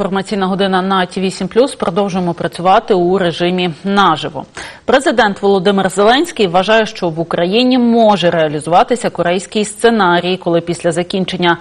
інформаційна година на ті 8 Продовжуємо працювати у режимі наживо. Президент Володимир Зеленський вважає, що в Україні може реалізуватися корейський сценарій, коли після закінчення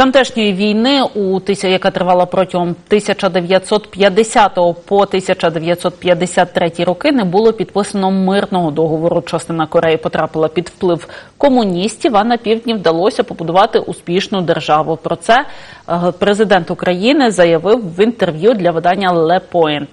тамтешньої війни, у яка тривала протягом 1950 по 1953 роки, не було підписано мирного договору. Частина Кореї потрапила під вплив комуністів, а на півдні вдалося побудувати успішну державу. Про це е, президент України заявив в інтерв'ю для видання Le Point.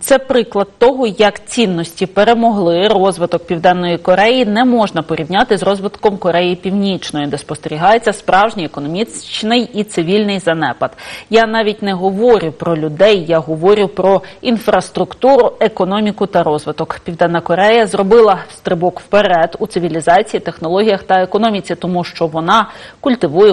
Це приклад того, як цінності перемогли. Розвиток Південної Кореї не можна порівняти з розвитком Кореї Північної, де спостерігається справжній економічний і цивільний занепад. Я навіть не говорю про людей, я говорю про інфраструктуру, економіку та розвиток. Південна Корея зробила стрибок вперед у цивілізації, технологіях та економіці, тому що вона культивує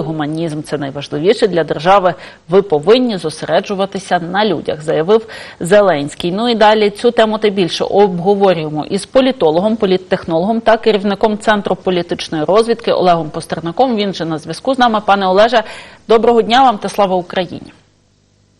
гуманізм. Це найважливіше для держави. Ви повинні зосереджуватися на людях, заявив Зеленський. Ну і далі цю тему та більше обговорюємо із політологом, політтехнологом та керівником центру політичної розвідки Олегом Постернаком. Він же на зв'язку з нами. Пане Олеже, доброго дня вам та слава Україні.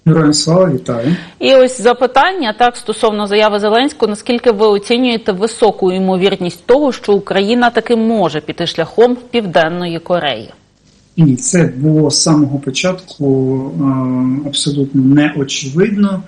Героям слава вітаю. І ось запитання так стосовно заяви Зеленського. Наскільки ви оцінюєте високу ймовірність того, що Україна таки може піти шляхом Південної Кореї? І це було з самого початку е, абсолютно неочевидно.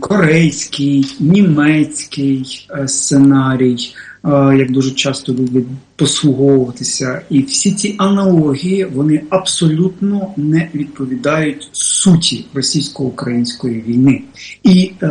Корейський, німецький е, сценарій, як дуже часто люблять послуговуватися, і всі ці аналогії вони абсолютно не відповідають суті російсько-української війни і е,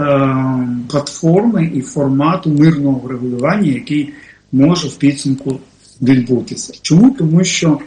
платформи і формату мирного врегулювання, який може в підсумку відбутися. Чому? Тому що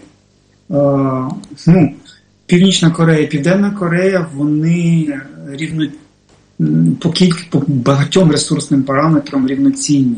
Е, ну, Північна Корея, Південна Корея, вони рівно по кілька по багатьом ресурсним параметрам рівноцінні.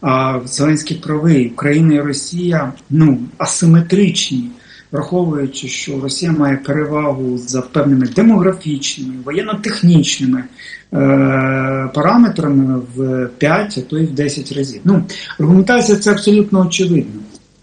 А Зеленський правий, Україна і Росія ну, асиметричні, враховуючи, що Росія має перевагу за певними демографічними, воєнно-технічними е- параметрами в 5, а то й в 10 разів. Ну, аргументація це абсолютно очевидно.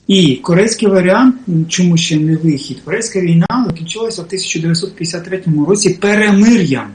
І корейський варіант, чому ще не вихід, корейська війна закінчилася в 1953 році перемир'ям.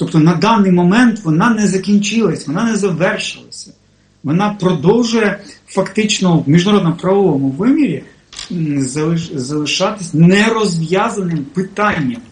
Тобто на даний момент вона не закінчилась, вона не завершилася. Вона продовжує фактично в міжнародному правовому вимірі залишатись нерозв'язаним питанням.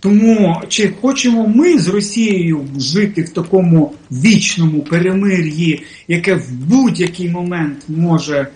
Тому чи хочемо ми з Росією жити в такому вічному перемир'ї, яке в будь-який момент може е,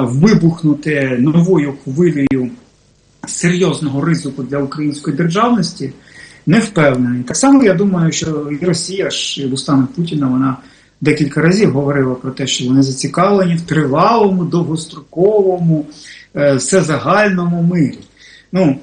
вибухнути новою хвилею серйозного ризику для української державності, не впевнений. Так само я думаю, що і Росія ж і вустами Путіна вона декілька разів говорила про те, що вони зацікавлені в тривалому, довгостроковому, все всезагальному мирі. Ну,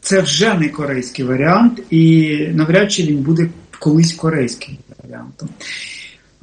це вже не корейський варіант, і навряд чи він буде колись корейським варіантом.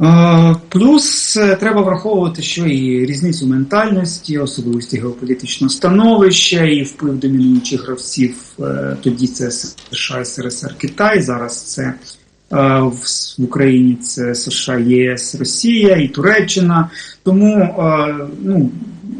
Е, Плюс е, треба враховувати, що і різницю ментальності, особливості геополітичного становища, і вплив домінуючих гравців. е, Тоді це США, СРСР, Китай. Зараз це в Україні це США, ЄС, Росія і Туреччина. Тому ну,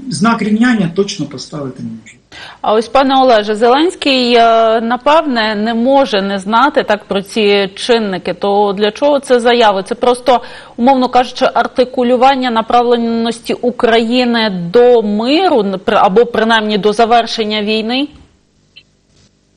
знак рівняння точно поставити не можу. А ось пане Олеже, Зеленський е, напевне не може не знати так про ці чинники. То для чого це заяви? Це просто, умовно кажучи, артикулювання направленості України до миру або принаймні до завершення війни.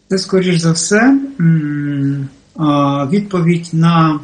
Це, скоріш за все, відповідь на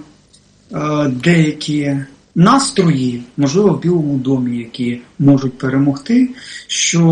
деякі настрої, можливо, в Білому домі, які можуть перемогти, що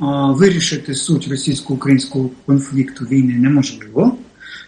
а, вирішити суть російсько-українського конфлікту війни неможливо.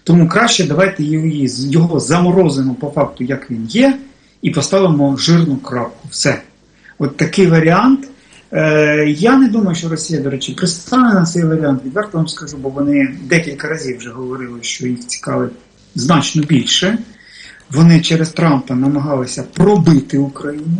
Тому краще давайте її, його заморозимо по факту, як він є, і поставимо жирну крапку. Все. От такий варіант. Е, я не думаю, що Росія, до речі, пристане на цей варіант. Відверто вам скажу, бо вони декілька разів вже говорили, що їх цікавить значно більше. Вони через Трампа намагалися пробити Україну,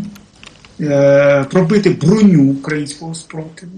е, пробити броню українського спротиву.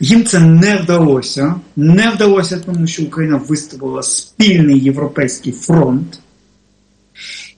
Їм це не вдалося. Не вдалося, тому що Україна виставила спільний європейський фронт.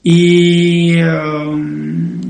І ем,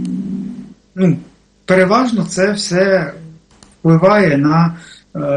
ну, переважно це все впливає на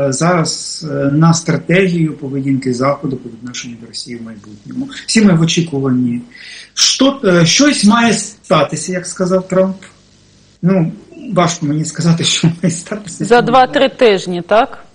зараз е, на стратегію поведінки Заходу по відношенню до Росії в майбутньому. Всі ми в очікуванні. Що, е, щось має статися, як сказав Трамп. Ну, важко мені сказати, що має статися. За 2-3 тижні, так?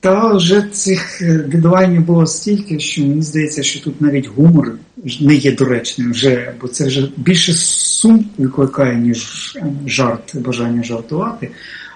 Та вже цих е, було стільки, що мені здається, що тут навіть гумор не є доречним вже, бо це вже більше сум викликає, ніж е, жарт, бажання жартувати.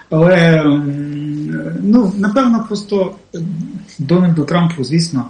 Але ну, напевно, просто Дональду Трампу, звісно,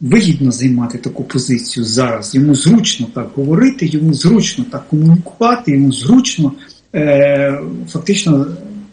вигідно займати таку позицію зараз. Йому зручно так говорити, йому зручно так комунікувати, йому зручно е, фактично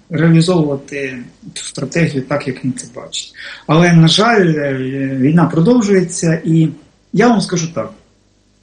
реалізовувати цю стратегію так, як він це бачить. Але, на жаль, е, війна продовжується, і я вам скажу так.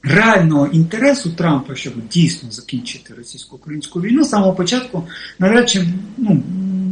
Реального інтересу Трампа, щоб дійсно закінчити російсько-українську війну, з самого початку навряд чи ну,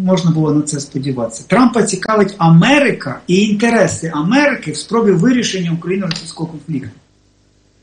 можна було на це сподіватися. Трампа цікавить Америка і інтереси Америки в спробі вирішення україно-російського конфлікту.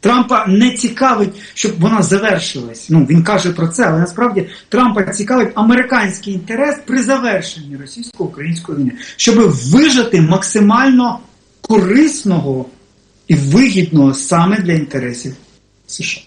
Трампа не цікавить, щоб вона завершилась. Ну він каже про це, але насправді Трампа цікавить американський інтерес при завершенні російсько-української війни, щоб вижити максимально корисного і вигідного саме для інтересів США.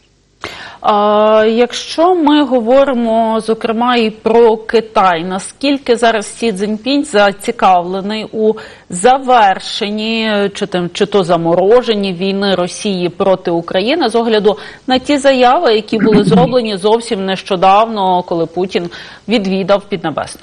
А, якщо ми говоримо зокрема і про Китай, наскільки зараз Сі Цзіньпінь зацікавлений у завершенні чи тим чи то замороженні війни Росії проти України з огляду на ті заяви, які були зроблені зовсім нещодавно, коли Путін відвідав Піднебесне?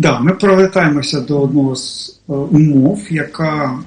Да, ми повертаємося до одного з е, умов, яка,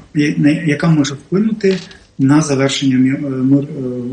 яка може вплинути на завершення е, е,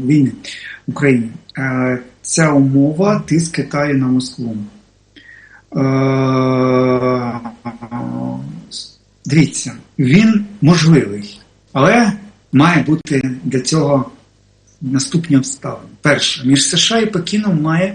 війни в Україні. Ця умова тиск Китаю на Москву. Дивіться, він можливий, але має бути для цього наступні обставини. Перше, між США і Пекіном має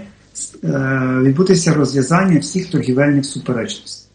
відбутися розв'язання всіх торгівельних суперечностей.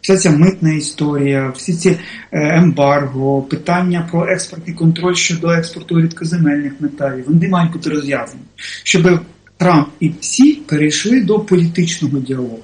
Вся ця митна історія, всі ці е, ембарго, питання про експортний контроль щодо експорту рідкоземельних металів, вони мають бути розв'язані, щоб Трамп і всі перейшли до політичного діалогу.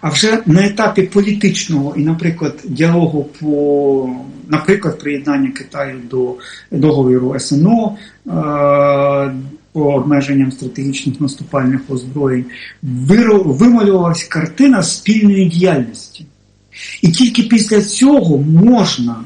А вже на етапі політичного і, наприклад, діалогу по, наприклад, приєднання Китаю до договору СНО е, по обмеженням стратегічних наступальних озброєнь, вималювалася картина спільної діяльності. І тільки після цього можна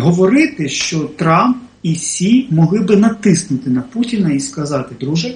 говорити, що Трамп і Сі могли би натиснути на Путіна і сказати, друже,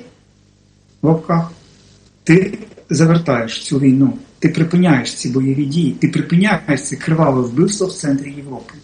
в лапках, ти завертаєш цю війну, ти припиняєш ці бойові дії, ти припиняєш це криваве вбивство в центрі Європи.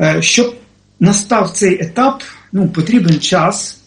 Е, Щоб настав цей етап, ну, потрібен час,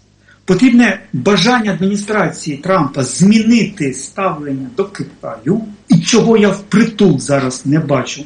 потрібне бажання адміністрації Трампа змінити ставлення до Китаю, і чого я впритул зараз не бачу,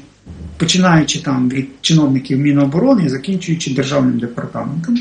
починаючи там від чиновників Міноборони закінчуючи державним департаментом.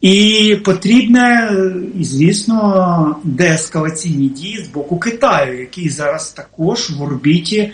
І потрібне, звісно, деескалаційні дії з боку Китаю, який зараз також в орбіті, е,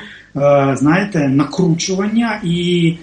знаєте, накручування і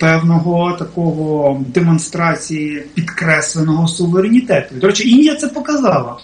певного такого демонстрації підкресленого суверенітету. До речі, Індія це показала.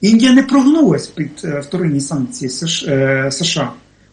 Індія не прогнулась під е, вторинні санкції США. е, США.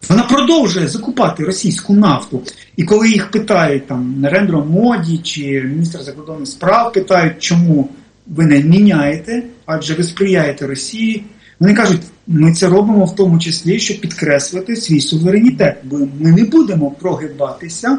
Вона продовжує закупати російську нафту. І коли їх питають там Нарендро Моді чи міністр закордонних справ питають, чому ви не міняєте, адже ви сприяєте Росії. Вони кажуть, ми це робимо в тому числі, щоб підкреслити свій суверенітет, бо ми не будемо прогибатися е,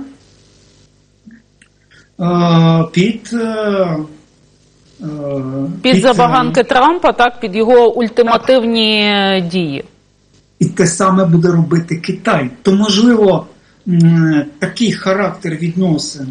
під, е, е, Під е, забаганки Трампа, так під його ультимативні так. дії. І те саме буде робити Китай. То, можливо, такий характер відносин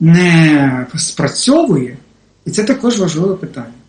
не спрацьовує, і це також важливе питання.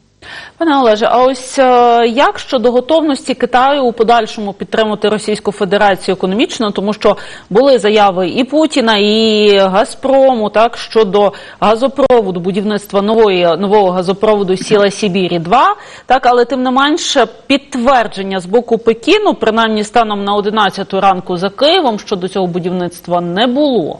Пане Олеже, а ось е, як щодо готовності Китаю у подальшому підтримати Російську Федерацію економічно, тому що були заяви і Путіна, і Газпрому, так щодо газопроводу, будівництва нової нового газопроводу Сіла Сібірі 2 так, але тим не менше підтвердження з боку Пекіну, принаймні станом на 11 ранку за Києвом, щодо цього будівництва не було.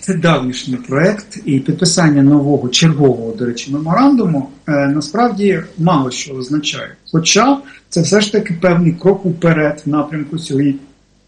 Це давнішній проект, і підписання нового чергового, до речі, меморандуму е, насправді мало що означає. Хоча це все ж таки певний крок уперед в напрямку сьогодні.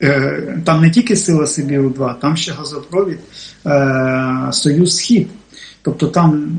Е, там не тільки сила Сибіру 2 там ще газопровід е, Союз Схід. Тобто там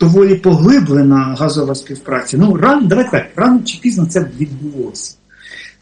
доволі поглиблена газова співпраця. Ну, рано, давайте так, рано чи пізно це відбулося.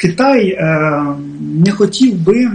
Китай е, не хотів би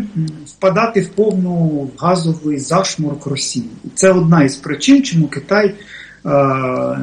впадати в повну газовий зашморок Росії. Це одна із причин, чому Китай е,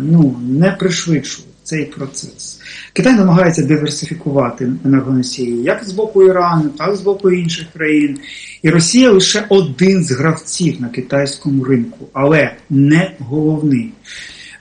ну, не пришвидшує цей процес. Китай намагається диверсифікувати енергоносії як з боку Ірану, так і з боку інших країн. І Росія лише один з гравців на китайському ринку, але не головний.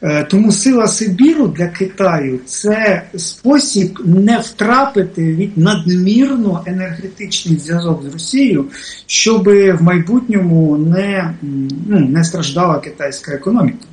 Е, Тому сила Сибіру для Китаю це спосіб не втрапити від надмірно енергетичний зв'язок з Росією, щоб в майбутньому не, ну, не страждала китайська економіка.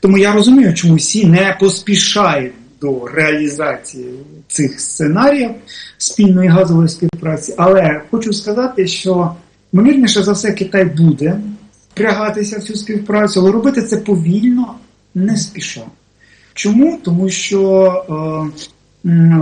Тому я розумію, чому всі не поспішають до реалізації цих сценаріїв спільної газової співпраці. Але хочу сказати, що ймовірніше за все Китай буде впрягатися в цю співпрацю, але робити це повільно, не спіша. Чому? Тому що е, е,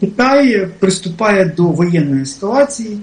Китай приступає до воєнної ескалації.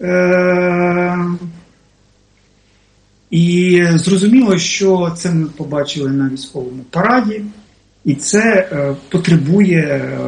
Е, і зрозуміло, що це ми побачили на військовому параді, і це е, потребує е,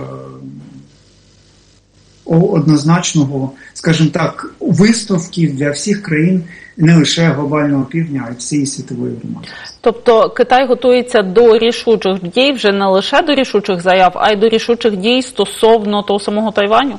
однозначного, скажімо так, висновків для всіх країн не лише глобального півдня, а й всієї світової громади. Тобто Китай готується до рішучих дій вже не лише до рішучих заяв, а й до рішучих дій стосовно того самого Тайваню.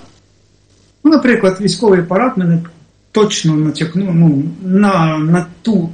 Ну, наприклад, військовий парад мене точно натякнув ну, на, на ту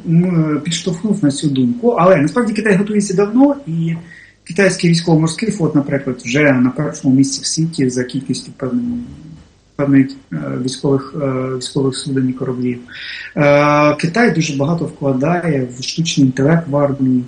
підштовхнув на цю думку. Але насправді Китай готується давно, і китайський військово-морський флот, наприклад, вже на першому місці в світі за кількістю е, військових е, військових суден і кораблів. Е, Китай дуже багато вкладає в штучний інтелект в армії.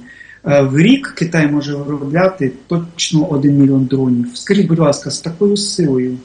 Е, В рік Китай може виробляти точно 1 мільйон дронів. Скажіть, будь ласка, з такою силою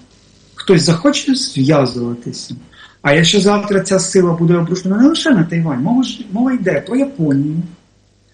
хтось захоче зв'язуватися. А якщо завтра ця сила буде обрушена не лише на Тайвань, мова, мова йде про Японію,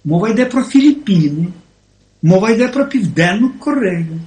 мова йде про Філіппіни, мова йде про Південну Корею.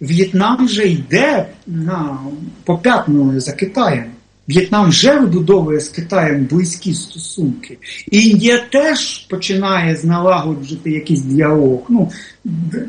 В'єтнам вже йде на попятною за Китаєм. В'єтнам вже вибудовує з Китаєм близькі стосунки. Індія теж починає налагоджувати якийсь діалог. Ну,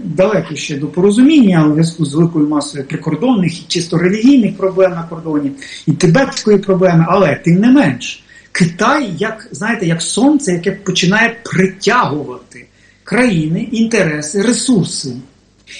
далеко ще до порозуміння у зв'язку з великою масою прикордонних і чисто релігійних проблем на кордоні, і тибетської проблеми, але тим не менш, Китай, як знаєте, як сонце, яке починає притягувати країни, інтереси, ресурси.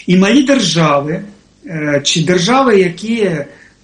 І малі держави, е, чи держави, які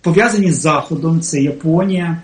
пов'язані з Заходом, це Японія,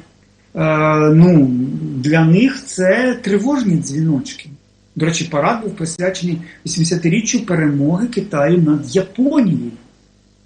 е, ну, для них це тривожні дзвіночки. До речі, парад був присвячений 80-річчю перемоги Китаю над Японією.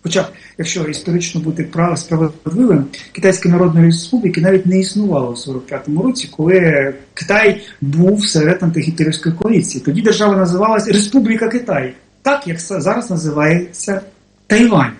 Хоча, якщо історично бути прав- справедливим, Китайської Народної Республіки навіть не існувало в 45-му році, коли Китай був серед антигітлерівської коаліції. Тоді держава називалася Республіка Китай, так як зараз називається Тайвань.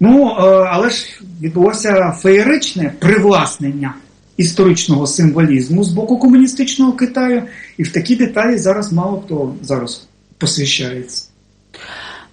Ну, е, але ж відбулося феєричне привласнення історичного символізму з боку комуністичного Китаю, і в такі деталі зараз мало хто зараз посвящається.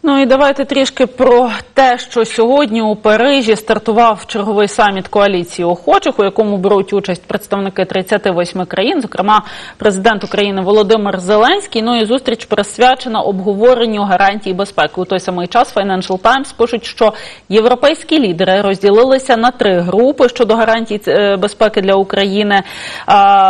Ну і давайте трішки про те, що сьогодні у Парижі стартував черговий саміт коаліції охочих, у якому беруть участь представники 38 країн, зокрема президент України Володимир Зеленський. Ну і зустріч присвячена обговоренню гарантій безпеки. У той самий час Financial Times пишуть, що європейські лідери розділилися на три групи щодо гарантій е, безпеки для України.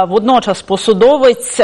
Водночас посудовець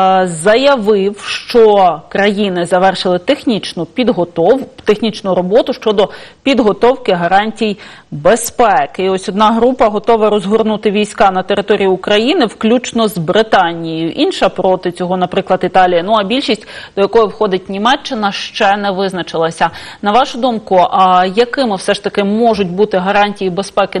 заявив, що країни завершили технічну підготовку технічну роботу щодо підготовки гарантій безпеки. І ось одна група готова розгорнути війська на території України, включно з Британією. Інша проти цього, наприклад, Італія. Ну а більшість, до якої входить Німеччина, ще не визначилася. На вашу думку, а якими все ж таки можуть бути гарантії безпеки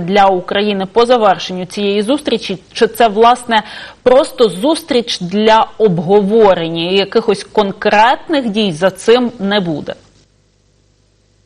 для України по завершенню цієї зустрічі? Чи це власне просто зустріч для обговорення і якихось конкретних дій за цим не буде?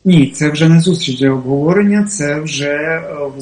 Ні, це вже не зустріч для обговорення. Це вже е,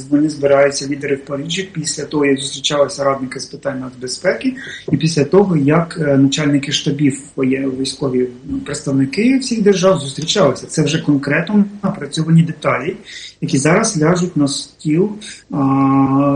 вони збираються лідери в Парижі після того, як зустрічалися радники з питань нацбезпеки, і після того, як е, начальники штабів військові представники всіх держав зустрічалися. Це вже конкретно напрацьовані деталі, які зараз ляжуть на стіл а,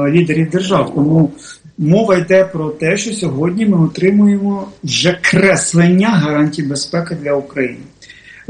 лідерів держав. Тому мова йде про те, що сьогодні ми отримуємо вже креслення гарантій безпеки для України.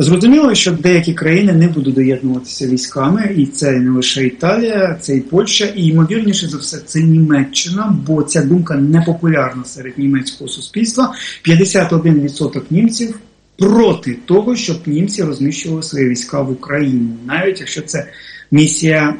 Зрозуміло, що деякі країни не будуть доєднуватися військами, і це не лише Італія, це і Польща, і ймовірніше за все, це Німеччина, бо ця думка не популярна серед німецького суспільства. 51% німців проти того, щоб німці розміщували свої війська в Україні, навіть якщо це місія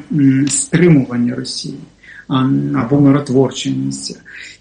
стримування Росії або миротворча місія.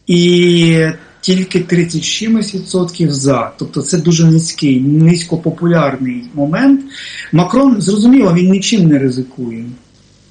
І тільки 36% за. Тобто це дуже низький, низькопопулярний момент. Макрон, зрозуміло, він нічим не ризикує,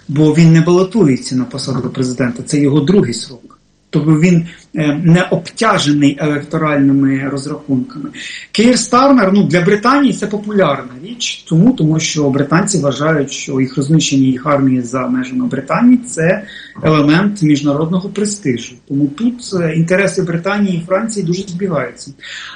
бо він не балотується на посаду президента. Це його другий срок. Тобто він е, не обтяжений електоральними розрахунками. Кейр Стармер ну, для Британії це популярна річ, тому, тому що британці вважають, що їх розміщення їх армії за межами Британії це елемент міжнародного престижу. Тому тут е, інтереси Британії і Франції дуже збігаються.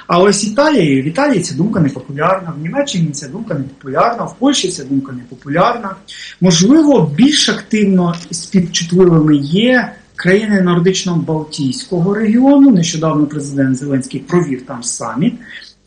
А ось Італії, в Італії ця думка не популярна, в Німеччині ця думка не популярна, в Польщі ця думка не популярна. Можливо, більш активно співчутливими є країни Нордично-Балтійського регіону. Нещодавно президент Зеленський провів там саміт.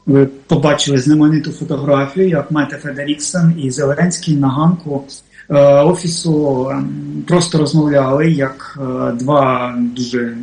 Ви побачили знамениту фотографію, як Мете Федеріксен і Зеленський на ганку е, офісу ем, просто розмовляли як е, два дуже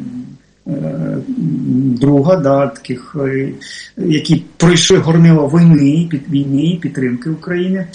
е, друга, да, таких, е, які пройшли горнило війни, під війни, підтримки України.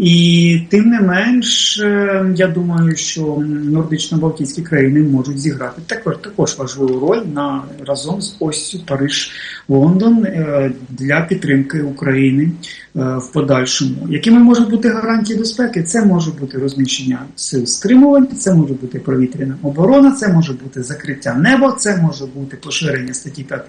І тим не менш, е, я думаю, що нордично-балтійські країни можуть зіграти також, також важливу роль на разом з осью Париж Лондон е, для підтримки України в подальшому. Якими можуть бути гарантії безпеки? Це може бути розміщення сил стримувань, це може бути повітряна оборона, це може бути закриття неба, це може бути поширення статті 5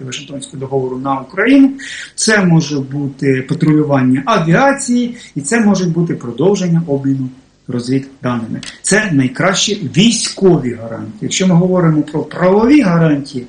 Вашингтонського договору на Україну, це може бути патрулювання авіації, і це може бути продовження обміну розвідданими. Це найкращі військові гарантії. Якщо ми говоримо про правові гарантії,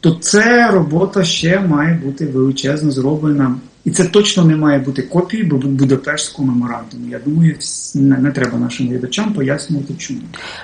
то це робота ще має бути величезно зроблена. І це точно не має бути копією Бу- Будапештського меморандуму. Я думаю, не, не треба нашим глядачам пояснювати, чому.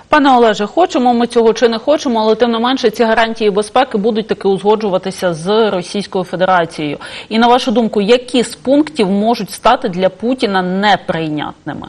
Пане Олеже, хочемо ми цього чи не хочемо, але тим не менше ці гарантії безпеки будуть таки узгоджуватися з Російською Федерацією. І на вашу думку, які з пунктів можуть стати для Путіна неприйнятними?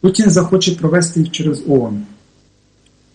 Путін захоче провести їх через ООН.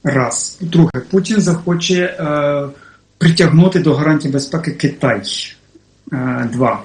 Раз. Друге, Путін захоче е, притягнути до гарантій безпеки Китай. Е, два.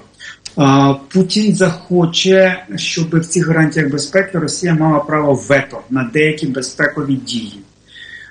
Путін захоче, щоб в цих гарантіях безпеки Росія мала право вето на деякі безпекові дії.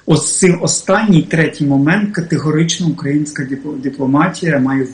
Ось цим останній третій момент категорично українська дипломатія має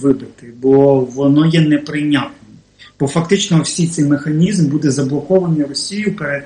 вибити, бо воно є неприйнятним. Бо фактично всі цей механізм буде заблокований Росією перед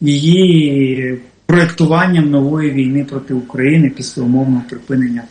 її проєктуванням нової війни проти України після умовного припинення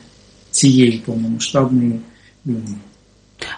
цієї повномасштабної війни.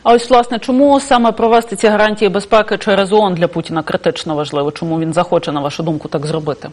А ось власне, чому саме провести ці гарантії безпеки через ООН для Путіна критично важливо? Чому він захоче, на вашу думку, так зробити?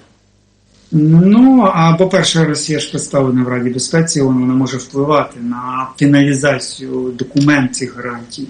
Ну а по-перше, Росія ж представлена в Раді безпеці, вона може впливати на фіналізацію документ цих гарантій.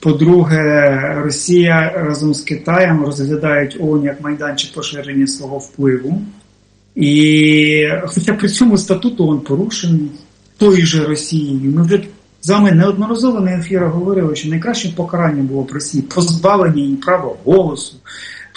По-друге, Росія разом з Китаєм розглядають ООН як майданчик поширення свого впливу. І хоча при цьому статут ООН порушений тою же Росією. Ми вже з вами неодноразово на ефірах говорили, що найкращим покаранням було б Росії позбавлення її права голосу,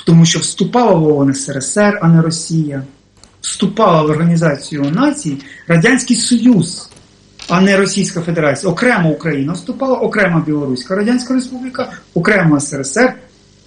тому що вступала в ООН СРСР, а не Росія вступала в Організацію Націй Радянський Союз, а не Російська Федерація. Окремо Україна вступала, окрема Білоруська Радянська Республіка, окремо СРСР.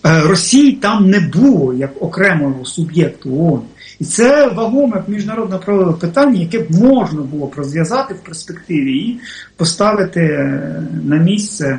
Е, Росії там не було як окремого суб'єкту ООН. І це вагоме міжнародне правове питання, яке б можна було б розв'язати в перспективі і поставити е, на місце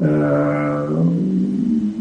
е,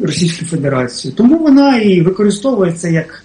Російську Федерацію. Тому вона і використовується як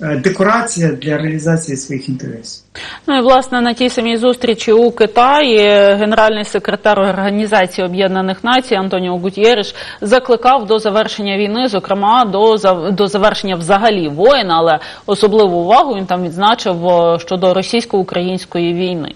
декорація для реалізації своїх інтересів. Ну і власне на тій самій зустрічі у Китаї генеральний секретар Організації Об'єднаних Націй Антоніо Гутєриш закликав до завершення війни, зокрема до до завершення взагалі воїн, але особливу увагу він там відзначив щодо російсько-української війни.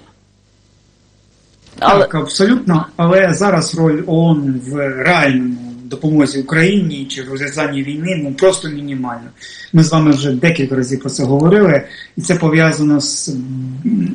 Але Так, абсолютно. Але зараз роль ООН в реальному допомозі Україні чи в розв'язанні війни ну просто мінімальна. Ми з вами вже декілька разів про це говорили, і це пов'язано з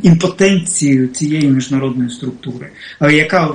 імпотенцією цієї міжнародної структури, яка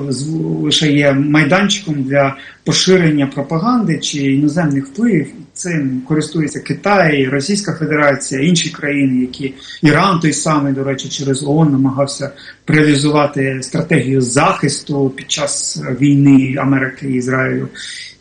лише є майданчиком для поширення пропаганди чи іноземних впливів. Цим користується Китай, Російська Федерація, інші країни, які Іран той самий, до речі, через ООН намагався реалізувати стратегію захисту під час війни Америки і Ізраїлю.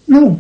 Ну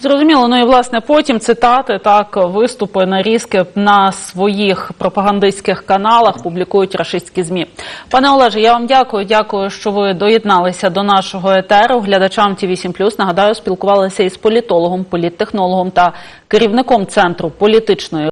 Зрозуміло, ну і власне потім цитати, так виступи, нарізки на своїх пропагандистських каналах публікують рашистські змі. Пане Олеже, я вам дякую. Дякую, що ви доєдналися до нашого етеру. Глядачам ТІВІ 7+, нагадаю, спілкувалися із політологом, політтехнологом та керівником центру політичної